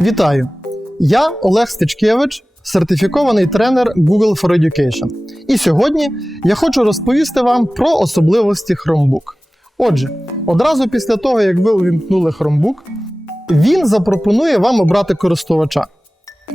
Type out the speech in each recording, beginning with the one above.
Вітаю! Я Олег Стечкевич, сертифікований тренер Google for Education. І сьогодні я хочу розповісти вам про особливості Chromebook. Отже, одразу після того, як ви увімкнули Chromebook, він запропонує вам обрати користувача.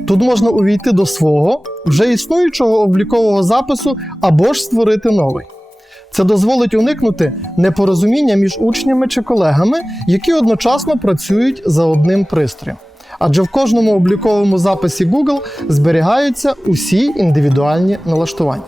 Тут можна увійти до свого вже існуючого облікового запису або ж створити новий. Це дозволить уникнути непорозуміння між учнями чи колегами, які одночасно працюють за одним пристроєм. Адже в кожному обліковому записі Google зберігаються усі індивідуальні налаштування.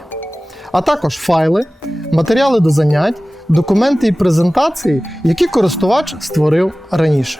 А також файли, матеріали до занять, документи і презентації, які користувач створив раніше.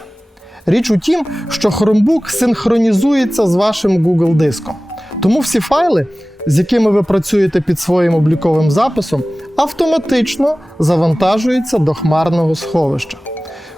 Річ у тім, що Chromebook синхронізується з вашим Google диском. Тому всі файли, з якими ви працюєте під своїм обліковим записом, автоматично завантажуються до хмарного сховища.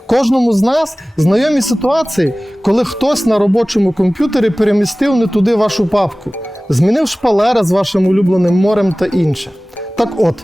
Кожному з нас знайомі ситуації, коли хтось на робочому комп'ютері перемістив не туди вашу папку, змінив шпалери з вашим улюбленим морем та інше. Так от,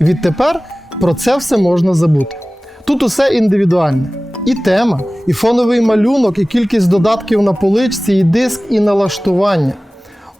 відтепер про це все можна забути. Тут усе індивідуальне. І тема, і фоновий малюнок, і кількість додатків на поличці, і диск, і налаштування.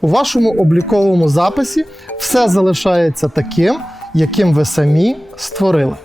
У вашому обліковому записі все залишається таким, яким ви самі створили.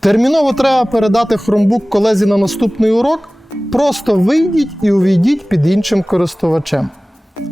Терміново треба передати Chromebook колезі на наступний урок. Просто вийдіть і увійдіть під іншим користувачем.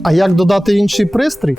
А як додати інший пристрій?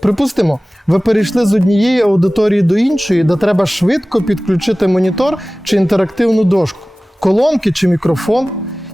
Припустимо, ви перейшли з однієї аудиторії до іншої, де треба швидко підключити монітор чи інтерактивну дошку, колонки чи мікрофон.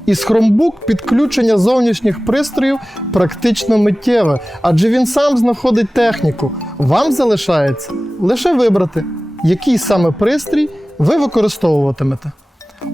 Із Chromebook підключення зовнішніх пристроїв практично миттєве, адже він сам знаходить техніку. Вам залишається лише вибрати, який саме пристрій ви використовуватимете.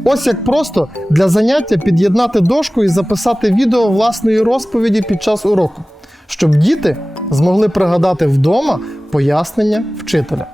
Ось як просто для заняття під'єднати дошку і записати відео власної розповіді під час уроку, щоб діти змогли пригадати вдома пояснення вчителя.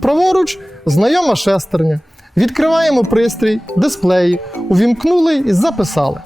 Праворуч знайома шестерня. Відкриваємо пристрій, дисплеї, увімкнули і записали.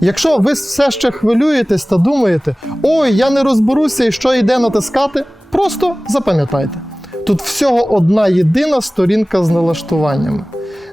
Якщо ви все ще хвилюєтесь та думаєте, ой, я не розберуся і що йде натискати, просто запам'ятайте. Тут всього одна єдина сторінка з налаштуваннями,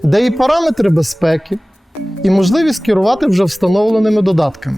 де і параметри безпеки, і можливість керувати вже встановленими додатками.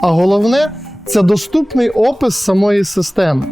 А головне це доступний опис самої системи.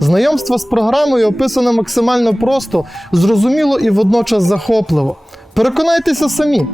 Знайомство з програмою описане максимально просто, зрозуміло і водночас захопливо. Переконайтеся самі.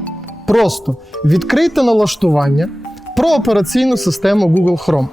Просто відкрийте налаштування про операційну систему Google Chrome.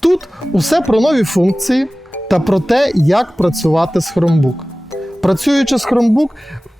Тут усе про нові функції та про те, як працювати з Chromebook. Працюючи з Chromebook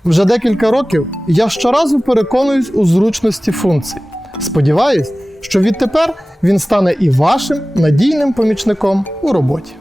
вже декілька років, я щоразу переконуюсь у зручності функцій. Сподіваюсь, що відтепер він стане і вашим надійним помічником у роботі.